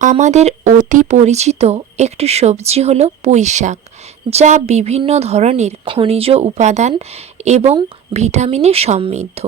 আমাদের অতি পরিচিত একটি সবজি হলো পুঁই শাক, যা বিভিন্ন ধরনের খনিজ উপাদান এবং ভিটামিনে সমৃদ্ধ।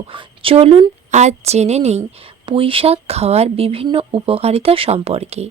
চলুন আজ জেনে নেই পুঁই শাক খাওয়ার বিভিন্ন উপকারিতা সম্পর্কে।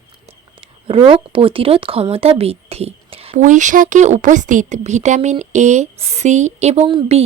রোগ প্রতিরোধ ক্ষমতা বৃদ্ধি। পুঁই শাকে উপস্থিত ভিটামিন এ, সি এবং বি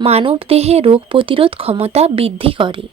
মানবদেহে রোগ প্রতিরোধ ক্ষমতা বৃদ্ধি করে।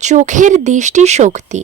চোখের দৃষ্টিশক্তি।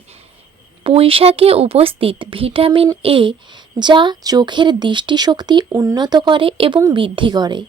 পুঁই শাকে উপস্থিত ভিটামিন এ, যা চোখের দৃষ্টিশক্তি উন্নত করে এবং বৃদ্ধি করে।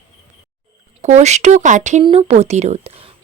কোষ্ঠকাঠিন্য প্রতিরোধ।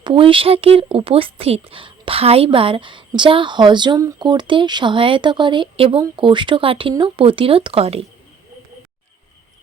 পুঁই শাকের উপস্থিত ফাইবার, যা হজম করতে সহায়তা করে এবং কোষ্ঠকাঠিন্য প্রতিরোধ করে।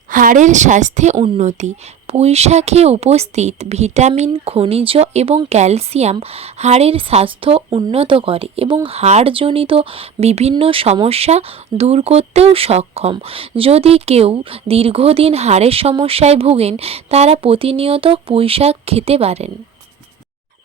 হাড়ের স্বাস্থ্যে উন্নতি। পুঁই শাকে উপস্থিত ভিটামিন, খনিজ এবং ক্যালসিয়াম হাড়ের স্বাস্থ্য উন্নত করে এবং হাড়জনিত বিভিন্ন সমস্যা দূর করতেও সক্ষম। যদি কেউ দীর্ঘদিন হাড়ের সমস্যায় ভুগেন, তারা প্রতিনিয়ত পুঁইশাক খেতে পারেন।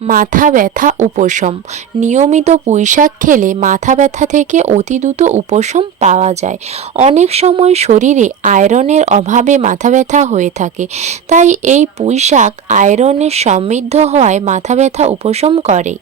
মাথা ব্যথা উপশম। নিয়মিত পুঁইশাক খেলে মাথা ব্যথা থেকে অতি দ্রুত উপশম পাওয়া যায়। অনেক সময় শরীরে আয়রনের অভাবে মাথা ব্যথা হয়ে থাকে। তাই এই পুঁইশাক আয়রনের সমৃদ্ধ হওয়ায় মাথা ব্যথা উপশম করে।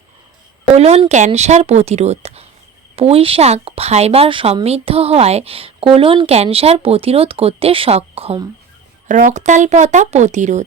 কোলন ক্যান্সার প্রতিরোধ। পুঁই শাক ফাইবার সমৃদ্ধ হওয়ায় কোলন ক্যান্সার প্রতিরোধ করতে সক্ষম। রক্তাল্পতা প্রতিরোধ।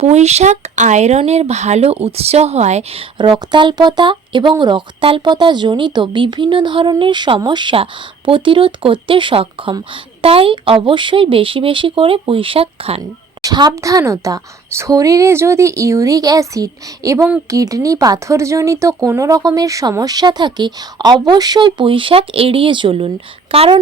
পুঁই শাক আয়রনের ভালো উৎস হওয়ায় রক্তাল্পতা এবং রক্তাল্পতা জনিত বিভিন্ন ধরনের সমস্যা প্রতিরোধ করতে সক্ষম। তাই অবশ্যই বেশি বেশি করে পুঁই শাক খান। সাবধানতা। শরীরে যদি ইউরিক অ্যাসিড এবং কিডনি পাথরজনিত কোনো রকমের সমস্যা থাকে, অবশ্যই পুঁই শাক এড়িয়ে চলুন, কারণ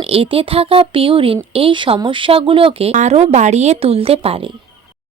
এতে থাকা পিউরিন এই সমস্যাগুলোকে আরও বাড়িয়ে তুলতে পারে।